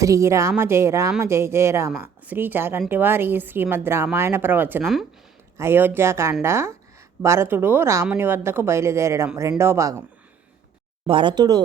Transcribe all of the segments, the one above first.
శ్రీరామ జయ రామ జయ జయ రామ. శ్రీ చాగంటివారి శ్రీమద్ రామాయణ ప్రవచనం అయోధ్యాకాండ భరతుడు రాముని వద్దకు బయలుదేరడం రెండో భాగం. భరతుడు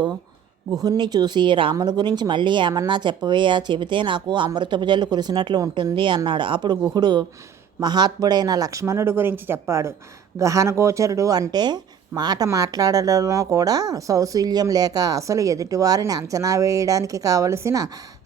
గుహుణ్ణి చూసి రాముని గురించి మళ్ళీ ఏమన్నా చెప్పవేయా చెబితే నాకు అమృతపు జల్లు కురిసినట్లు ఉంటుంది అన్నాడు. అప్పుడు గుహుడు మహాత్ముడైన లక్ష్మణుడు గురించి చెప్పాడు. గహనగోచరుడు అంటే మాట మాట్లాడడంలో కూడా సౌశీల్యం లేక అసలు ఎదుటివారిని అంచనా వేయడానికి కావలసిన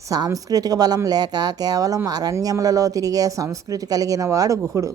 సాంస్కృతిక బలం లేక కేవలం అరణ్యములలో తిరిగే సంస్కృతి కలిగిన వాడు గుహుడు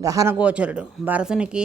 గహనగోచరుడు భరతునికి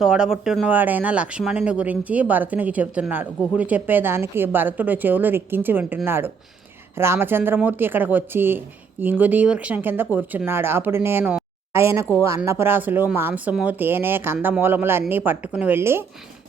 తోడబుట్టున్నవాడైన లక్ష్మణుని గురించి భరతునికి చెబుతున్నాడు. గుహుడు చెప్పేదానికి భరతుడు చెవులు రిక్కించి వింటున్నాడు. రామచంద్రమూర్తి ఇక్కడికి వచ్చి ఇంగుదీ వృక్షం కింద కూర్చున్నాడు. అప్పుడు నేను ఆయనకు అన్నపురాసులు మాంసము తేనె కందమూలములు అన్నీ పట్టుకుని వెళ్ళి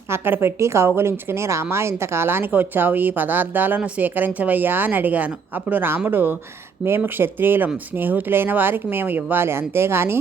అక్కడ పెట్టి కౌగులించుకుని రామా ఇంతకాలానికి వచ్చావు ఈ పదార్థాలను స్వీకరించవయ్యా అని అడిగాను. అప్పుడు రాముడు మేము క్షత్రియులం స్నేహితులైన వారికి మేము ఇవ్వాలి. అంతేగాని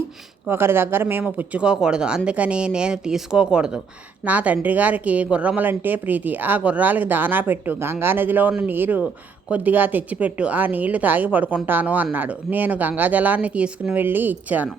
ఒకరి దగ్గర మేము పుచ్చుకోకూడదు. అందుకని నేను తీసుకోకూడదు. నా తండ్రి గారికి గుర్రములంటే ప్రీతి. ఆ గుర్రాలకు దానా పెట్టు. గంగానదిలో ఉన్న నీరు కొద్దిగా తెచ్చిపెట్టు. ఆ నీళ్ళు తాగి పడుకుంటాను అన్నాడు. నేను గంగాజలాన్ని తీసుకుని వెళ్ళి ఇచ్చాను.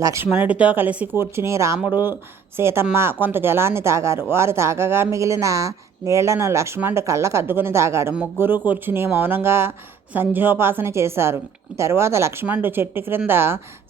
లక్ష్మణుడితో కలిసి కూర్చుని రాముడు సీతమ్మ కొంత జలాన్ని తాగారు. వారు తాగగా మిగిలిన నీళ్ళను లక్ష్మణుడు కళ్ళకు అద్దుకుని తాగాడు. ముగ్గురు కూర్చుని మౌనంగా సంధ్యోపాసన చేశారు. తరువాత లక్ష్మణుడు చెట్టు క్రింద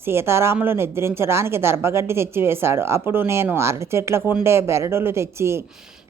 సీతారాములు నిద్రించడానికి దర్భగడ్డి తెచ్చివేశాడు. అప్పుడు నేను అరటి చెట్లకు ఉండే బెరడులు తెచ్చి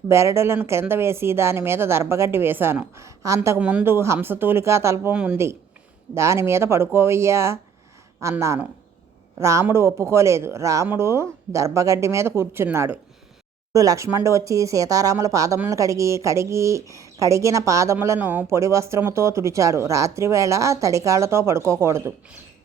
బెరడులను క్రింద వేసి దాని మీద దర్భగడ్డి వేశాను. అంతకుముందు హంసతూలికా తల్పం ఉంది. దాని మీద పడుకోవయ్యా అన్నాను. రాముడు ఒప్పుకోలేదు. రాముడు దర్భగడ్డి మీద కూర్చున్నాడు. ఇప్పుడు లక్ష్మణుడు వచ్చి సీతారాముల పాదములను కడిగి కడిగి కడిగిన పాదములను పొడి వస్త్రముతో తుడిచాడు. రాత్రివేళ తడికాళ్ళతో పడుకోకూడదు.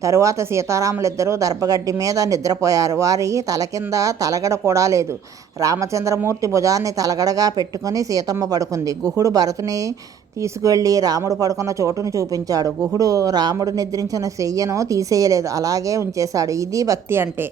తరువాత సీతారాములిద్దరూ దర్భగడ్డి మీద నిద్రపోయారు. వారి తల కింద తలగడ కూడా లేదు. రామచంద్రమూర్తి భుజాన్ని తలగడగా పెట్టుకుని సీతమ్మ పడుకుంది. గుహుడు భరతుని తీసుకువెళ్ళి రాముడు పడుకున్న చోటును చూపించాడు. గుహుడు రాముడు నిద్రించిన శయ్యను తీసేయలేదు. అలాగే ఉంచేశాడు. ఇది భక్తి అంటే.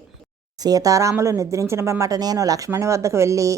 సీతారాములు నిద్రించిన వెమ్మట నేను లక్ష్మణి వద్దకు వెళ్ళి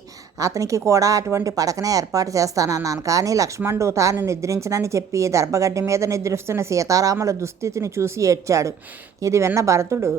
అతనికి కూడా అటువంటి పడకనే ఏర్పాటు చేస్తానన్నాను. కానీ లక్ష్మణుడు తాను నిద్రించనని చెప్పి దర్భగడ్డి మీద నిద్రిస్తున్న సీతారాముల దుస్థితిని చూసి ఏడ్చాడు. ఇది విన్న భరతుడు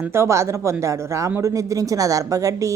ఎంతో బాధను పొందాడు. రాముడు నిద్రించిన దర్భగడ్డి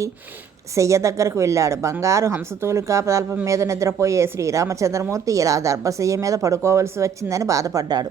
శయ్య దగ్గరకు వెళ్ళాడు. బంగారు హంసతూలికా తల్పం మీద నిద్రపోయే శ్రీరామచంద్రమూర్తి ఇలా దర్భశయ్య మీద పడుకోవలసి వచ్చిందని బాధపడ్డాడు.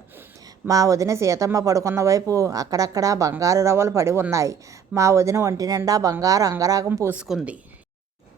మా వదిన సీతమ్మ పడుకున్న వైపు అక్కడక్కడ బంగారు రవ్వలు పడి ఉన్నాయి. మా వదిన ఒంటి నిండా బంగారు అంగరాగం పూసుకుంది.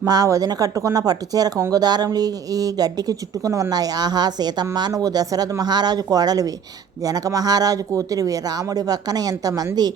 మా వదిన కట్టుకున్న పట్టుచీర కొంగుదారములు ఈ గడ్డికి చుట్టుకుని ఉన్నాయి. ఆహా సీతమ్మ నువ్వు దశరథ మహారాజు కోడలివి. జనక మహారాజు కూతురివి. రాముడి పక్కన ఎంతమంది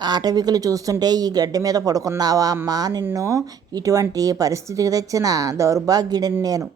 ఆటవికులు చూస్తుంటే ఈ గడ్డి మీద పడుకున్నావా అమ్మా? నిన్ను ఇటువంటి పరిస్థితికి తెచ్చిన దౌర్భాగ్యుడిని నేను.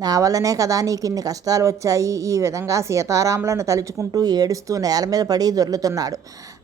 నా వల్లనే కదా నీకు ఇన్ని కష్టాలు వచ్చాయి? ఈ విధంగా సీతారాములను తలుచుకుంటూ ఏడుస్తూ నేల మీద పడి దొర్లుతున్నాడు.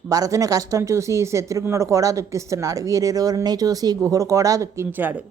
భరతుని కష్టం చూసి శత్రుఘ్నుడు కూడా దుఃఖిస్తున్నాడు. వీరిరువురిని చూసి గుహుడు కూడా దుఃఖించాడు.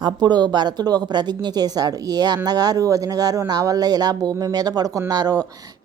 అప్పుడు భరతుడు ఒక ప్రతిజ్ఞ చేశాడు. ఏ అన్నగారు వదినగారు నా వల్ల ఇలా భూమి మీద పడుకున్నారో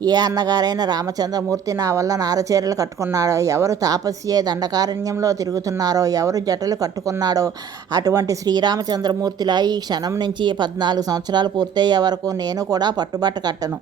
ఏ అన్నగారైన రామచంద్రమూర్తి నా వల్ల నారచీరలు కట్టుకున్నాడో ఎవరు తాపస్యే దండకారణ్యంలో తిరుగుతున్నారో ఎవరు జటలు కట్టుకున్నాడో అటువంటి శ్రీరామచంద్రమూర్తిలా ఈ క్షణం నుంచి పద్నాలుగు సంవత్సరాలు పూర్తయ్యే వరకు నేను కూడా పట్టుబట్ట కట్టను.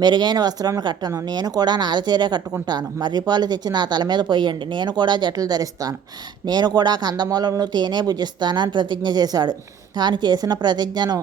మెరుగైన వస్త్రములు కట్టను. నేను కూడా నారచీర కట్టుకుంటాను. మర్రిపాలు తెచ్చి నా తల మీద పోయండి నేను కూడా జట్లు ధరిస్తాను. నేను కూడా కందమూలంలో తేనే భుజిస్తానని ప్రతిజ్ఞ చేశాడు. తాను చేసిన ప్రతిజ్ఞను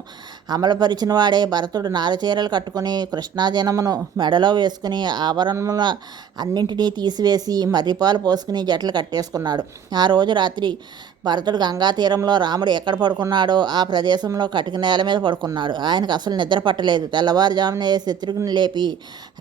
అమలుపరిచిన వాడే భరతుడు నారచీరలు కట్టుకుని కృష్ణాజనమును మెడలో వేసుకుని ఆభరణముల అన్నింటినీ తీసివేసి మర్రిపాలు పోసుకుని జట్లు కట్టేసుకున్నాడు. ఆ రోజు రాత్రి భరతుడు గంగా తీరంలో రాముడు ఎక్కడ పడుకున్నాడో ఆ ప్రదేశంలో కటిక నేల మీద పడుకున్నాడు. ఆయనకు అసలు నిద్ర పట్టలేదు. తెల్లవారుజామునే శత్రుఘ్ని లేపి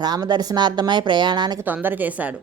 రామదర్శనార్థమై ప్రయాణానికి తొందర చేశాడు.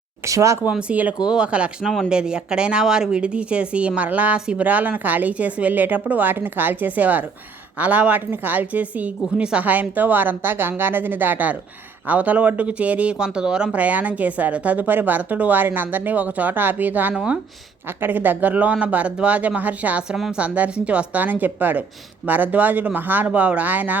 ఇక్ష్వాకు వంశీయులకు ఒక లక్షణం ఉండేది. ఎక్కడైనా వారు విడిది చేసి మరలా శిబిరాలను ఖాళీ చేసి వెళ్ళేటప్పుడు వాటిని కాల్చేసేవారు. అలా వాటిని కాల్చేసి గుహుని సహాయంతో వారంతా గంగానదిని దాటారు. అవతల ఒడ్డుకు చేరి కొంత దూరం ప్రయాణం చేశారు. తదుపరి భరతుడు వారిని అందరినీ ఒక చోట ఆపి తాను అక్కడికి దగ్గరలో ఉన్న భరద్వాజ మహర్షి ఆశ్రమం సందర్శించి వస్తానని చెప్పాడు. భరద్వాజుడు మహానుభావుడు. ఆయన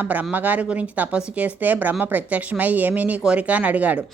బ్రహ్మగారి గురించి తపస్సు చేస్తే బ్రహ్మ ప్రత్యక్షమై ఏమీ నీ కోరిక అని అడిగాడు.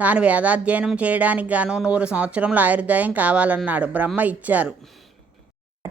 తాను వేదాధ్యయనం చేయడానికి గాను నూరు సంవత్సరముల ఆయుర్దాయం కావాలన్నాడు. బ్రహ్మ ఇచ్చారు.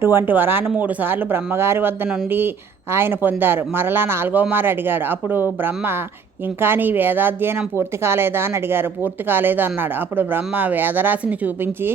అటువంటి వరాన్ని మూడుసార్లు బ్రహ్మగారి వద్ద నుండి ఆయన పొందారు. మరలా నాలుగో మారు అడిగాడు. అప్పుడు బ్రహ్మ ఇంకా నీ వేదాధ్యయనం పూర్తి కాలేదా? అని అడిగారు. పూర్తి కాలేదు అన్నాడు. అప్పుడు బ్రహ్మ వేదరాశిని చూపించి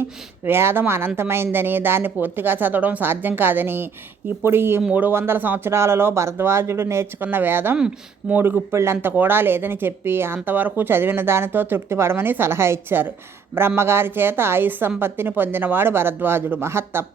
వేదం అనంతమైందని దాన్ని పూర్తిగా చదవడం సాధ్యం కాదని ఇప్పుడు ఈ మూడు వందల సంవత్సరాలలో భరద్వాజుడు నేర్చుకున్న వేదం మూడు గుప్పిళ్ళంత కూడా లేదని చెప్పి అంతవరకు చదివిన దానితో తృప్తి పడమని సలహా ఇచ్చారు. బ్రహ్మగారి చేత ఆయుష్ సంపత్తిని పొందినవాడు భరద్వాజుడు. మహత్తప్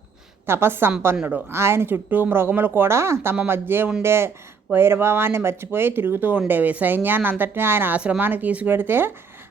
తపస్సంపన్నుడు. ఆయన చుట్టూ మృగములు కూడా తమ మధ్య ఉండే వైరభావాన్ని మర్చిపోయి తిరుగుతూ ఉండేవి. సైన్యాన్ని అంతటిని ఆయన ఆశ్రమానికి తీసుకెడితే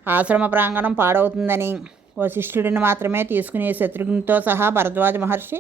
ఆశ్రమ ప్రాంగణం పాడవుతుందని వశిష్ఠుడిని మాత్రమే తీసుకుని శత్రుఘ్నితో సహా భరద్వాజ మహర్షి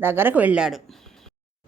దగ్గరకు వెళ్ళాడు.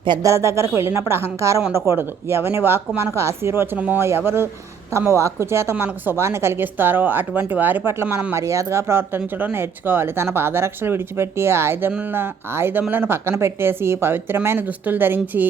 పెద్దల దగ్గరకు వెళ్ళినప్పుడు అహంకారం ఉండకూడదు. ఎవని వాక్కు మనకు ఆశీర్వచనమో ఎవరు తమ వాక్కు చేత మనకు శుభాన్ని కలిగిస్తారో అటువంటి వారి పట్ల మనం మర్యాదగా ప్రవర్తించడం నేర్చుకోవాలి. తన పాదరక్షలు విడిచిపెట్టి ఆయుధములను ఆయుధములను పక్కన పెట్టేసి పవిత్రమైన దుస్తులు ధరించి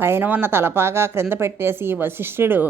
పైన ఉన్న తలపాగా క్రింద పెట్టేసి వశిష్ఠుడు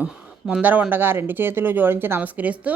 ముందర ఉండగా రెండు చేతులు జోడించి నమస్కరిస్తూ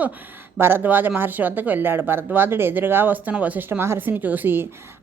భరద్వాజ మహర్షి వద్దకు వెళ్ళాడు. భరద్వాజుడు ఎదురుగా వస్తున్న వశిష్ఠ మహర్షిని చూసి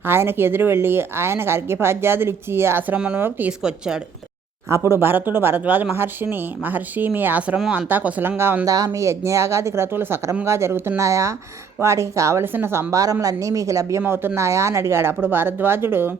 ఆయనకు ఎదురు వెళ్ళి ఆయనకు అర్ఘ్యపాద్యాదులు ఇచ్చి ఆశ్రమంలోకి తీసుకొచ్చాడు. అప్పుడు భరతుడు భరద్వాజ మహర్షిని మహర్షి మీ ఆశ్రమం అంతా కుశలంగా ఉందా? మీ యజ్ఞయాగాది క్రతువులు సక్రమంగా జరుగుతున్నాయా? వాటికి కావలసిన సంభారములన్నీ మీకు లభ్యమవుతున్నాయా? అని అడిగాడు. అప్పుడు భరద్వాజుడు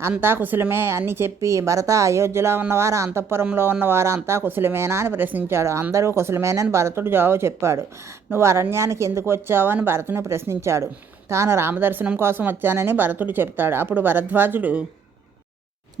అంతా కుశలమే అని చెప్పి భరత అయోధ్యలో ఉన్నవారు? అంతఃపురంలో ఉన్నవారు? అంతా కుశలమేనా అని ప్రశ్నించాడు. అందరూ కుశలమేనని భరతుడు జవాబు చెప్పాడు. నువ్వు అరణ్యానికి ఎందుకు వచ్చావు అని భరతుని ప్రశ్నించాడు. తాను రామదర్శనం కోసం వచ్చానని భరతుడు చెప్తాడు అప్పుడు భరద్వాజుడు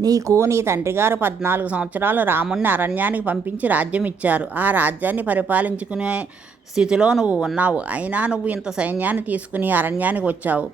నీకు నీ తండ్రిగారు పద్నాలుగు సంవత్సరాలు రాముణ్ణి అరణ్యానికి పంపించి రాజ్యం ఇచ్చారు. ఆ రాజ్యాన్ని పరిపాలించుకునే స్థితిలో నువ్వు ఉన్నావు. అయినా నువ్వు ఇంత సైన్యాన్ని తీసుకుని అరణ్యానికి వచ్చావు.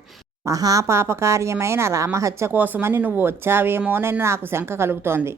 మహాపాపకార్యమైన రామహత్య కోసమని నువ్వు వచ్చావేమోనని నాకు శంక కలుగుతోంది.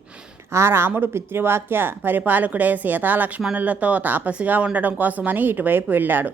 ఆ రాముడు పితృవాక్య పరిపాలకుడే సీతాలక్ష్మణులతో తాపసిగా ఉండడం కోసమని ఇటువైపు వెళ్ళాడు.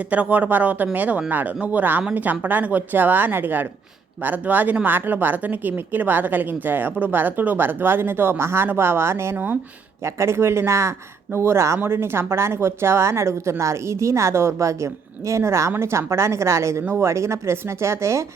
చిత్రకూట పర్వతం మీద ఉన్నాడు. నువ్వు రాముడిని చంపడానికి వచ్చావా అని అడిగాడు. భరద్వాజుని మాటలు భరతునికి మిక్కిలి బాధ కలిగించాయి. అప్పుడు భరతుడు భరద్వాజునితో మహానుభావ నేను ఎక్కడికి వెళ్ళినా నువ్వు రాముడిని చంపడానికి వచ్చావా? అని అడుగుతున్నారు. ఇది నా దౌర్భాగ్యం. నేను రాముడిని చంపడానికి రాలేదు. నువ్వు అడిగిన ప్రశ్న చేతే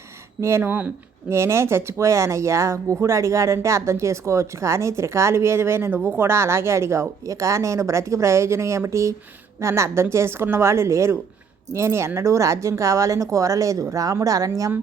నేను నేనే చచ్చిపోయానయ్యా. గుహుడు అడిగాడంటే అర్థం చేసుకోవచ్చు. కానీ త్రికాలు వేదివైన నువ్వు కూడా అలాగే అడిగావు. ఇక నేను బ్రతికి ప్రయోజనం ఏమిటి? నన్ను అర్థం చేసుకున్న వాళ్ళు లేరు. నేను ఎన్నడూ రాజ్యం కావాలని కోరలేదు. రాముడు అరణ్యం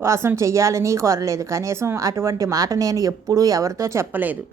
వాసం చెయ్యాలని కోరలేదు. కనీసం అటువంటి మాట నేను ఎప్పుడూ ఎవరితో చెప్పలేదు.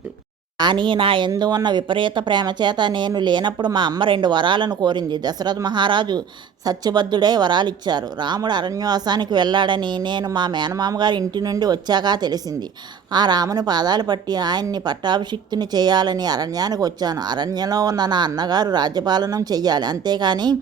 కానీ నా ఎందు ఉన్న విపరీత ప్రేమ చేత నేను లేనప్పుడు మా అమ్మ రెండు వరాలను కోరింది. దశరథ మహారాజు సత్యబద్ధుడే వరాలిచ్చారు రాముడు అరణ్యవాసానికి వెళ్ళాడని నేను మా మేనమామగారి ఇంటి నుండి వచ్చాక తెలిసింది. ఆ రాముని పాదాలు పట్టి ఆయన్ని పట్టాభిషిక్తుని చేయాలని అరణ్యానికి వచ్చాను. అరణ్యంలో ఉన్న నా అన్నగారు రాజ్యపాలనం చెయ్యాలి. అంతేకాని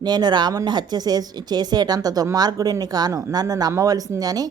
నేను రాముణ్ణి హత్య చేసేటంత దుర్మార్గుడిని కాను. నన్ను నమ్మవలసిందని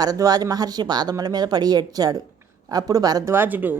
భరద్వాజ మహర్షి పాదముల మీద పడి ఏడ్చాడు. అప్పుడు భరద్వాజుడు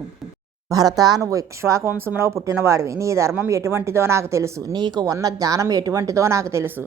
భరత నువ్వు ఇక్ష్వాకవంశంలో పుట్టినవాడివి. నీ ధర్మం ఎటువంటిదో నాకు తెలుసు. నీకు ఉన్న జ్ఞానం ఎటువంటిదో నాకు తెలుసు.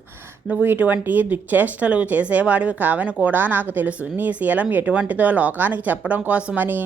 నువ్వు ఇటువంటి దుశ్చేష్టలు చేసేవాడివి కావని కూడా నాకు తెలుసు. నీ శీలం ఎటువంటిదో లోకానికి చెప్పడం కోసమని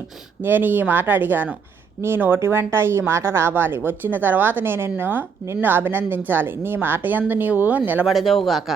నేను ఈ మాట అడిగాను. నీ నోటి వెంట ఈ మాట రావాలి. వచ్చిన తర్వాత నేను నిన్ను నిన్ను అభినందించాలి. నీ మాట యందు నీవు నిలబడదేవుగాక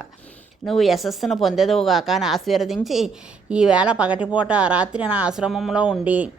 నువ్వు యశస్సును పొందేదవుగాక అని ఆశీర్వదించి ఈవేళ పగటిపూట రాత్రి నా ఆశ్రమంలో ఉండి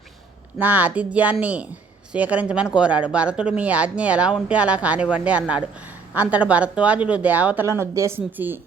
నా ఆతిథ్యాన్ని స్వీకరించమని కోరాడు. భరతుడు మీ ఆజ్ఞ ఎలా ఉంటే అలా కానివ్వండి అన్నాడు. అంతటి భరద్వాజుడు దేవతలను ఉద్దేశించి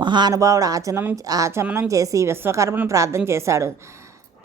మహానుభావుడు ఆచమనం ఆచమనం చేసి విశ్వకర్మను ప్రార్థన చేశాడు.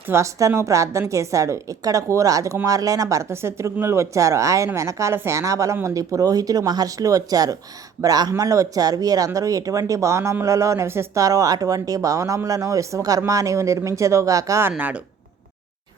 స్వస్థను ప్రార్థన చేశాడు. ఇక్కడకు రాజకుమారులైన భరత శత్రుఘ్నులు వచ్చారు. ఆయన వెనకాల సేనాబలం ఉంది. పురోహితులు మహర్షులు వచ్చారు. బ్రాహ్మణులు వచ్చారు. వీరందరూ ఎటువంటి భవనములలో నివసిస్తారో అటువంటి భవనములను విశ్వకర్మ నీవు నిర్మించదోగాక అన్నాడు.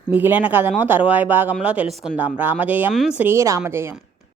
మిగిలిన కథను తరువాయి భాగంలో తెలుసుకుందాం. రామజయం శ్రీరామజయం.